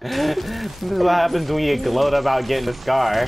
this is what happens when you gloat about getting a scar.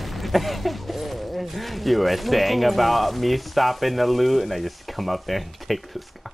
you were saying about me stopping the loot, and I just come up there and take the scar.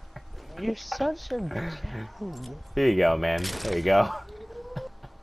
You're such a. Here you go, man. There you go.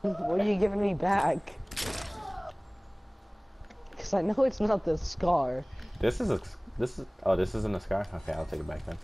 What are you giving me back? Because I know it's not the scar. This is a. This is. Oh, this isn't a scar. Okay, I'll take it back then.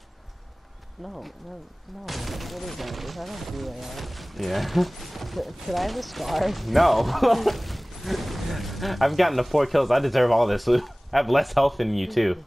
No, no, no. What is that? Is that a blue AR? Yeah. Could, could I have a scar? No. I've gotten to four kills. I deserve all this loot. I have less health than you too.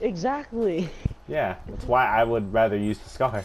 Exactly. Yeah, that's why I would rather use the scar.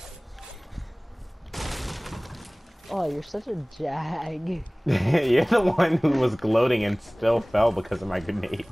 Oh, you're such a jag. You're the one who was gloating and still fell because of my grenades.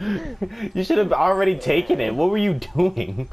you should have already taken it. What were you doing?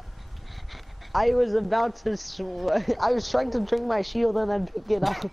I was about to. I was trying to drink my shield and then pick it up.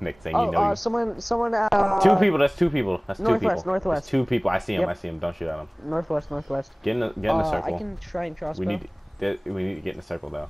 Next thing oh, you know, uh, you- someone, someone. Uh, two people. That's two people. That's two Northwest, people. northwest. That's two people. I see him. Yep. I see him. Don't shoot at him. Northwest, northwest. Get in the get in the Uh, circle. I can try and crossbow. We need we need to get in the circle though.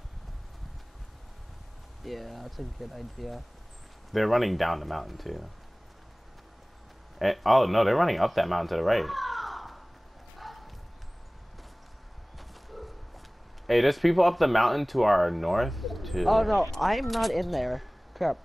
Yeah, that's a good idea. They're running down the mountain too. Eh, oh no, they're running up that mountain to the right. Hey, there's people up the mountain to our north too. Oh no, I'm not in there. Crap.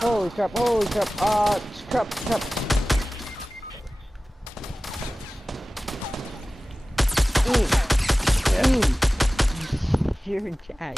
Holy crap, holy crap, uh, crap, crap. Mm. Yeah. Mm. You're a.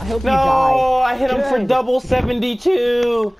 I hope you No, die. I hit him for double 72.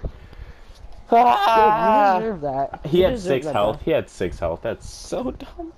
Good, Ah. you deserve that. He You had six health. though. He had six health. That's so dumb.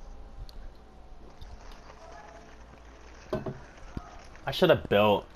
I should have built.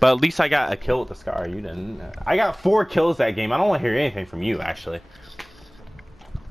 But at least I got a kill with the scar. You didn't. I got four kills that game. I don't want to hear anything from you, actually.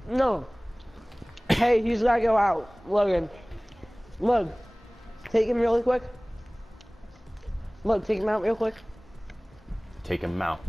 No. Hey, he's gotta go out. Logan. Look. Take him really quick. Look, take him out real quick. Take him out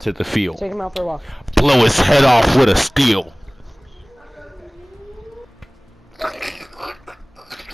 to the field. Take him out for a walk. Blow his head off with a steel.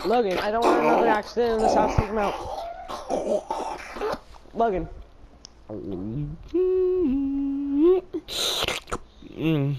Logan, I don't want another accident in this house. Take him out. Logan. Mm.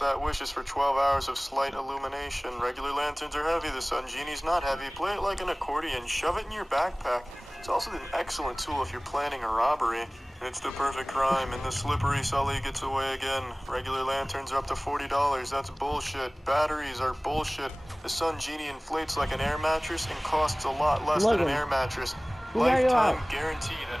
That wish is for 12 hours of slight illumination. Regular lanterns are heavy, the Sun Genie's not heavy. Play it like an accordion, shove it in your backpack. It's also an excellent tool if you're planning a robbery. It's the perfect crime, and the slippery Sully gets away again. Regular lanterns are up to $40. That's bullshit. Batteries are bullshit. The Sun Genie inflates like an air mattress and costs a lot less than an air mattress. We Lifetime guarantee that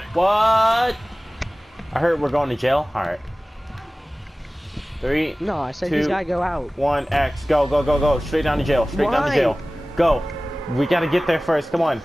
it What? I heard we're going to jail. All right. Three, No, I said Two. he's gotta go out. one, X. Go, go, go, go. Straight down to jail. Straight down to jail. Go. We gotta get there first. Come on.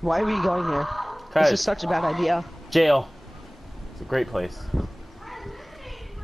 Why are we going here? This is such a bad idea. jail. It's a great place.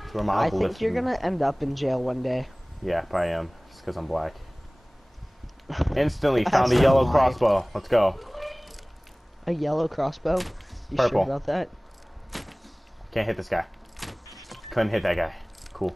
It's where my I think you're gonna end up in jail one day. Yeah, probably am. Just because I'm black. Instantly found a yellow crossbow. Let's go. A yellow crossbow? You Purple. sure about that? Can't hit this guy. Couldn't hit that guy. Cool.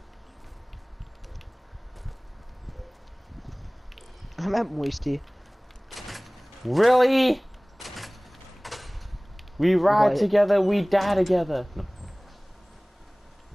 I'm at Moisty. Really? We ride together, we die together. No.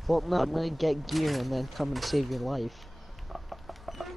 Well, no, I'm gonna get gear and then come and save your life.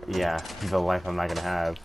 Yeah, the life I'm not gonna have.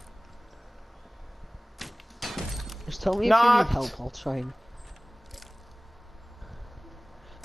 Tell me if you need help, I'll try and...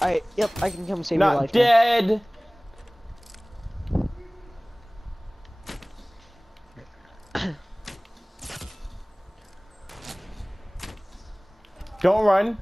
Alright, yep, I can come save your life dead. Don't run.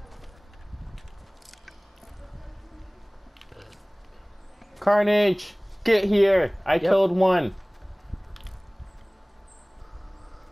Carnage, get here. I Yep. killed one.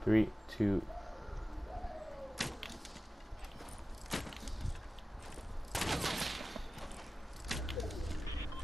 Three, two.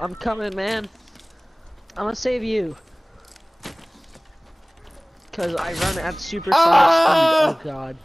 I'm coming, man. I'm gonna save you. Cause I run at super Ah! speed. Oh god.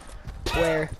Where?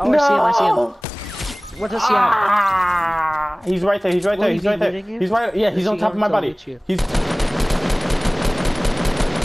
Oh, I see him. I see him. What does he have? Ah! He's right there. He's right there. he He's right there. you? He's right. Yeah, he's Is on top of my body. He's.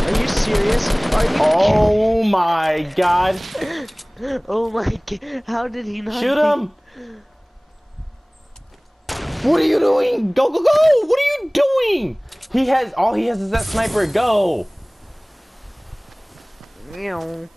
Are you serious? Are you? Oh my god! Oh my god. How did he not? Shoot him! What are you doing? Go go go! What are you doing? He has all he has is that sniper. Go! Meow.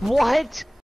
What?